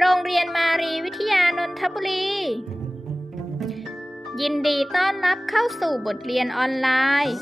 โรงเรียนมารีวิทยานนทบุรี ยินดีต้อนรับเข้าสู่บทเรียนออนไลน์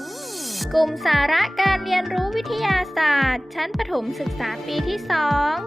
กลุ่มสาระการเรียนรู้วิทยาศาสตร์ ชั้นประถมศึกษาปีที่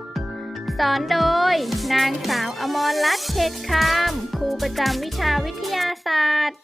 2 สอนโดย นางสาวอมรรัตน์เขตคามครูประจำวิชาวิทยาศาสตร์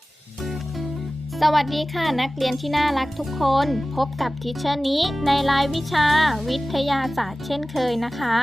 สวัสดีค่ะนักเรียนที่น่ารักทุกคน พบกับทิเชอร์นี้ในรายวิชาวิทยาศาสตร์เช่นเคยนะคะ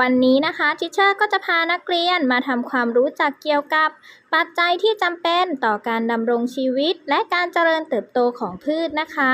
วันนี้นะคะทิเชอร์ก็จะพานักเรียนมาทำความรู้จักเกี่ยวกับ ปัจจัยที่จำเป็นต่อการดำรงชีวิต และการเจริญเติบโตของพืชนะคะ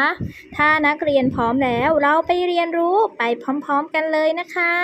ถ้านักเรียนพร้อมแล้วเราไปเรียนรู้ไปพร้อมๆกันเลยนะคะ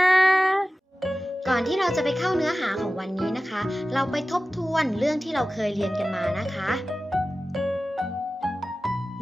ก่อนที่เราจะไปเข้าเนื้อหาของวันนี้นะคะ เราไปทบทวนเรื่องที่เราเคยเรียนกันมานะคะ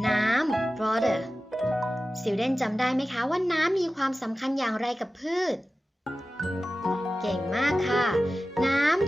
น้ำ water ซิลเดนจำได้ไหมคะว่าน้ำมีความสำคัญอย่างไรกับพืช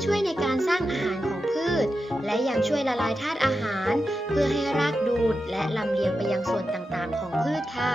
ช่วยในการสร้างอาหารของพืช และยังช่วยละลายธาตุอาหาร เพื่อให้รากดูดและลำเลียงไปยังส่วนต่างๆ ของพืชค่ะ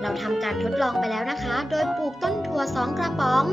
เราทำการทดลองไปแล้วนะคะ โดยปลูกต้นถั่วสองกระป๋อง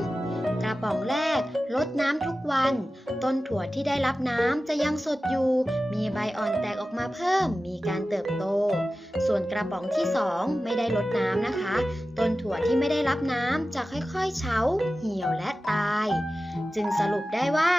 ระป๋องแรกลดน้ำทุกวัน ต้นถั่วที่ได้รับน้ำจะยังสดอยู่ มีใบอ่อนแตกออกมาเพิ่ม มีการเติบโต ส่วนกระป๋องที่ 2 ไม่ได้ลดน้ำนะคะ ต้นถั่วที่ไม่ได้รับน้ำจะค่อยๆเฉา เหี่ยวและตาย จึงสรุปได้ว่า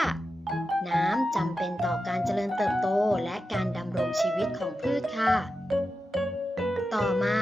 น้ำจำเป็นต่อการเจริญเติบโตและการดำรงชีวิตของพืชค่ะ ต่อมา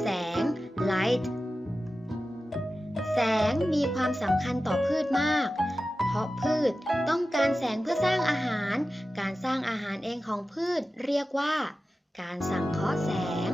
แสง light แสงมีความสำคัญต่อพืชมาก เพราะพืชต้องการแสงเพื่อสร้างอาหาร การสร้างอาหารเองของพืชเรียกว่า การสังเคราะห์แสง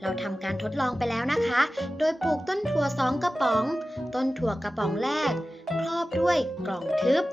เราทำการทดลองไปแล้วนะคะ โดยปลูกต้นถั่วสองกระป๋อง ต้นถั่วกระป๋องแรก ครอบด้วยกล่องทึบ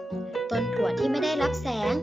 ต้นถั่วที่ไม่ได้รับแสง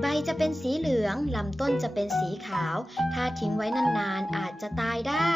ใบจะเป็นสีเหลือง ลำต้นจะเป็นสีขาว ถ้าทิ้งไว้นานๆ อาจจะตายได้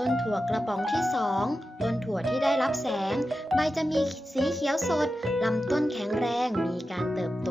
ต้นถั่วกระป๋องที่ 2 ต้นถั่วที่ได้รับแสง ใบจะมีสีเขียวสด ลำต้นแข็งแรง มีการเติบโต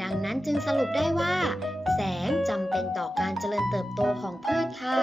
ดังนั้นจึงสรุปได้ว่า แสงจำเป็นต่อการเจริญเติบโตของพืชค่ะ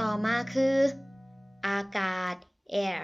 ต่อมาคือ อากาศ air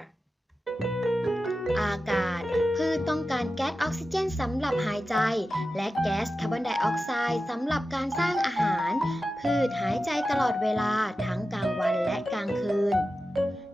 อากาศ พืชต้องการแก๊สออกซิเจนสำหรับหายใจ และแก๊สคาร์บอนไดออกไซด์สำหรับการสร้างอาหาร พืชหายใจตลอดเวลาทั้งกลาง วันและกลางคืน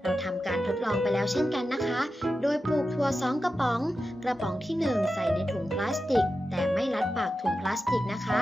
เราทำการทดลองไปแล้วเช่นกันนะคะ โดยปลูกถั่วสองกระป๋อง กระป๋องที่ 1 ใส่ในถุงพลาสติก แต่ไม่รัดปากถุงพลาสติกนะคะ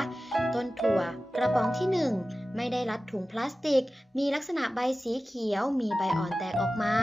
ต้นถั่วกระป๋องที่ 1 ไม่ได้รัดถุงพลาสติก มีลักษณะใบสีเขียว มีใบอ่อนแตกออกมา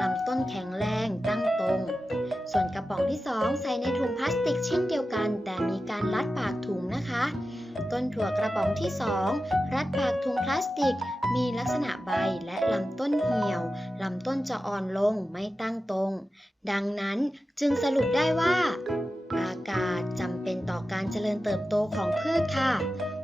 ลำต้นแข็งแรงตั้งตรง ส่วนกระป๋องที่ 2 ใส่ในถุงพลาสติกเช่นเดียวกัน แต่มีการรัดปากถุงนะคะ ต้นถั่วกระป๋องที่ 2 รัดปากถุงพลาสติก มีลักษณะใบและลำต้นเหี่ยว ลำต้นจะอ่อนลงไม่ตั้งตรง ดังนั้นจึงสรุปได้ว่า อากาศจำเป็นต่อการเจริญเติบโตของพืชค่ะ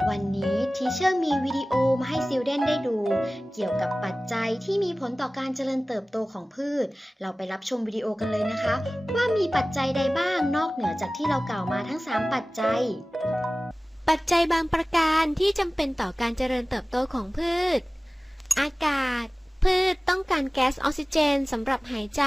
วันนี้ทีเชอร์มีวิดีโอมาให้ซิลเดนได้ดู เกี่ยวกับปัจจัยที่มีผลต่อการเจริญเติบโตของพืช เราไปรับชมวิดีโอกันเลยนะคะ ว่ามีปัจจัยใดบ้างนอกเหนือจากที่เรากล่าวมาทั้ง 3 ปัจจัย ปัจจัยบางประการที่จำเป็นต่อการเจริญเติบโตของพืช อากาศ พืชต้องการแก๊สออกซิเจนสำหรับหายใจ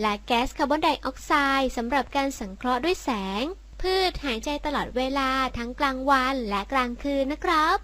และแก๊สคาร์บอนไดออกไซด์สำหรับการสังเคราะห์ด้วยแสง พืชหายใจตลอดเวลาทั้งกลางวันและกลางคืนนะครับ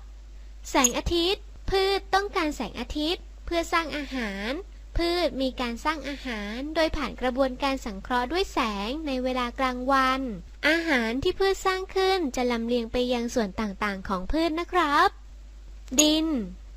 แสงอาทิตย์ พืชต้องการแสงอาทิตย์ เพื่อสร้างอาหาร พืชมีการสร้างอาหารโดยผ่านกระบวนการสังเคราะห์ด้วยแสงในเวลากลางวัน อาหารที่พืชสร้างขึ้นจะลำเลียงไปยังส่วนต่างๆ ของพืชนะครับ ดิน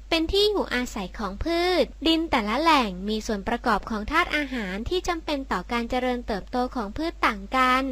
เป็นที่อยู่อาศัยของพืช ดินแต่ละแหล่งมีส่วนประกอบของธาตุอาหารที่จำเป็นต่อการเจริญเติบโตของพืชต่างกัน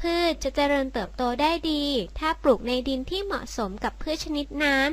พืชจะเจริญเติบโตได้ดี ถ้าปลูกในดินที่เหมาะสมกับพืชชนิดนั้น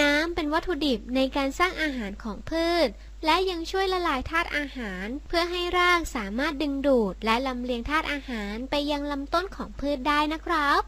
น้ำเป็นวัตถุดิบในการสร้างอาหารของพืช และยังช่วยละลายธาตุอาหาร เพื่อให้รากสามารถดึงดูด และลำเลียงธาตุอาหารไปยังลำต้นของพืชได้นะครับ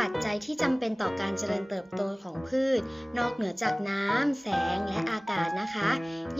ปัจจัยที่จำเป็นต่อการเจริญเติบโตของพืช นอกเหนือจากน้ำ แสงและอากาศนะคะ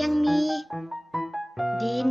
ยังมี ดิน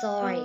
soil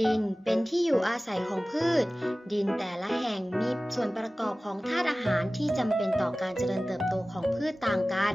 ดินเป็นที่อยู่อาศัยของพืช ดินแต่ละแห่งมีส่วนประกอบของธาตุอาหารที่จำเป็นต่อการเจริญเติบโตของพืชต่างกัน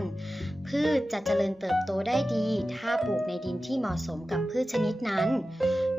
พืชจะเจริญเติบโตได้ดี ถ้าปลูกในดินที่เหมาะสมกับพืชชนิดนั้น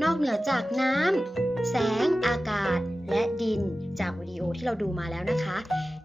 นอกเหนือจากน้ำแสง อากาศ และดินจากวิดีโอที่เราดูมาแล้วนะคะ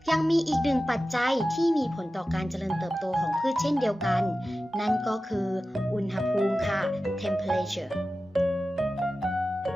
ยังมีอีกหนึ่งปัจจัยที่มีผลต่อการเจริญเติบโตของพืชเช่นเดียวกัน นั่นก็คืออุณหภูมิค่ะ temperature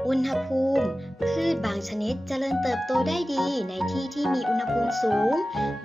อุณหภูมิ พืชบางชนิดเจริญเติบโตได้ดีในที่ที่มีอุณหภูมิสูง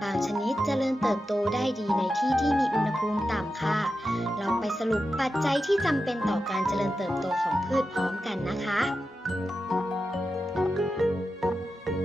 บางชนิดเจริญเติบโตได้ดีในที่ที่มีอุณหภูมิต่ำค่ะ เราไปสรุปปัจจัยที่จำเป็นต่อการเจริญเติบโตของพืชพร้อมกันนะคะ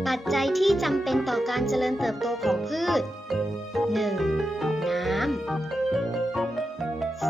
ปัจจัยที่จำเป็นต่อการเจริญเติบโตของพืช 1. น้ำ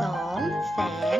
2. แสง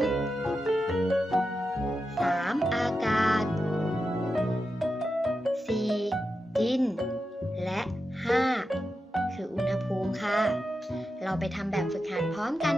ไปทำแบบฝึกหัดพร้อมกัน